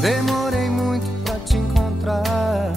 Demorei muito pra te encontrar.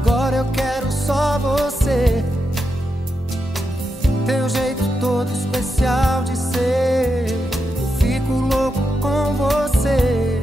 Agora eu quero só você. Teu jeito todo especial de ser. Eu fico louco com você.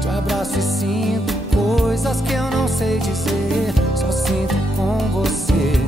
Te abraço e sinto coisas que eu não sei dizer. Só sinto com você.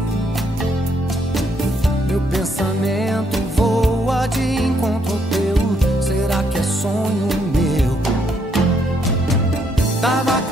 Meu pensamento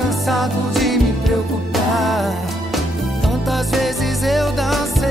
cansado de me preocupar. Tantas vezes eu dancei.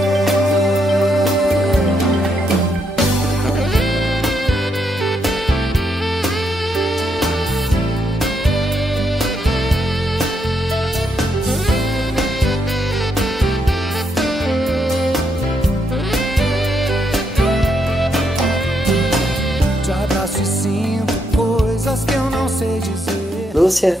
Lúcia,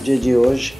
dia de hoje,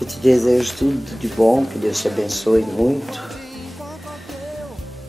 eu te desejo tudo de bom, que Deus te abençoe muito.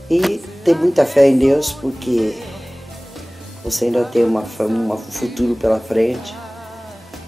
E tem muita fé em Deus, porque você ainda tem uma, um futuro pela frente.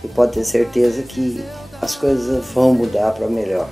E pode ter certeza que as coisas vão mudar para melhor.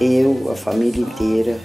Eu, a família inteira,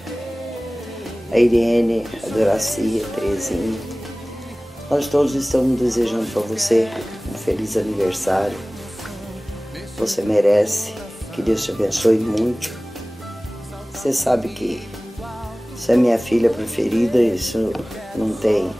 a Irene, a Doracia, a Terezinha, nós todos estamos desejando para você feliz aniversário. Você merece. Que Deus te abençoe muito. Você sabe que você é minha filha preferida, isso não tem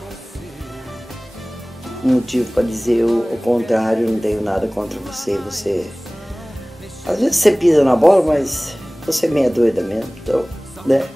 motivo para dizer o, contrário, não tenho nada contra você. Você. Às vezes você pisa na bola, mas você é meia doida mesmo, então, né?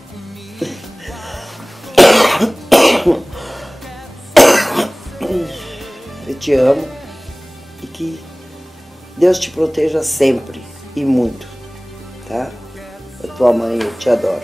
Eu te amo e que Deus te proteja sempre e muito, tá? A tua mãe, eu te adoro.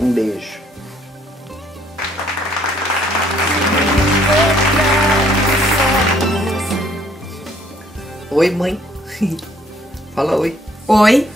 Um beijo. Oi, mãe. Fala oi. Oi,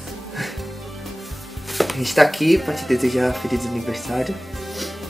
A gente tá aqui pra te desejar feliz aniversário.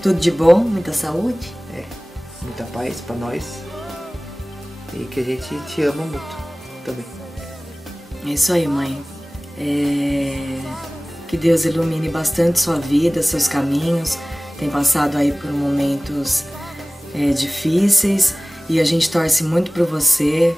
tudo de bom? Muita saúde? É, muita paz pra nós. E que a gente te ama muito também. É isso aí, mãe. É, Que Deus ilumine bastante sua vida, seus caminhos. Tem passado aí por momentos é, difíceis e a gente torce muito por você.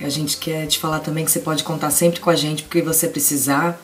A gente quer te falar também que você pode contar sempre com a gente porque você precisar.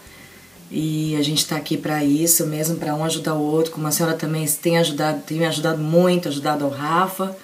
E a gente está aqui para isso mesmo, para um ajudar o outro. Como a senhora também tem ajudado, tem me ajudado muito, ajudado ao Rafa.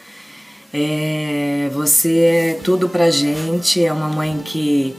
É, você é tudo pra gente, é uma mãe que,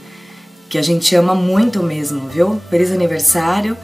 que a gente ama muito mesmo, viu? Feliz aniversário,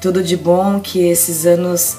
tudo de bom, que esses anos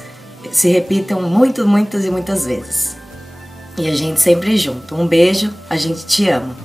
se repitam muito, muitas e muitas vezes. E a gente sempre junto. Um beijo, a gente te ama.